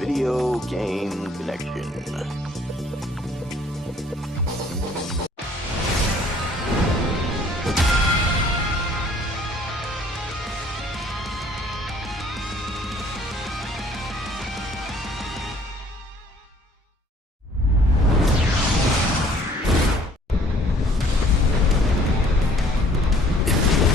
Video game connection.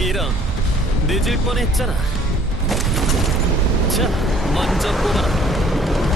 이런 늦을 뻔했잖아. 자, 먼저 뽑아라.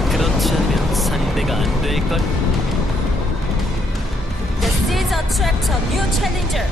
그렇지 않으면 상대가 안 될걸. Seeds attract a new challenger.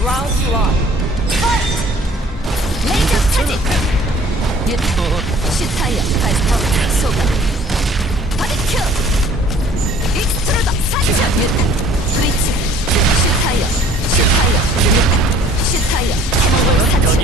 Round one. Fight! 레이저 차지! 어, 시타이어 발스터 소감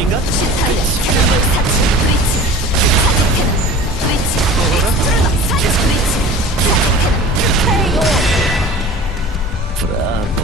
캐논 KO 브라보.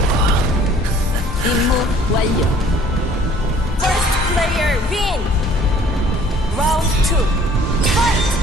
임무 완료. First player win. Round two. Fight.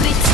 브리치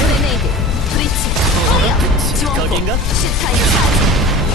그레네이드. 브리치 파이어 지원포 거긴가? 시타이어 사지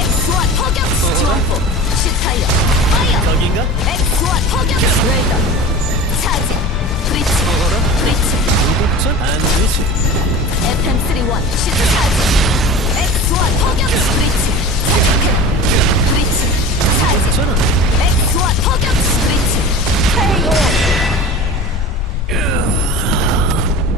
엑스와 포격. 지원포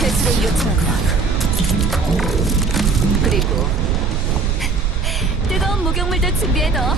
회수를 요청한다. 그리고 뜨거운 목욕물도 준비해둬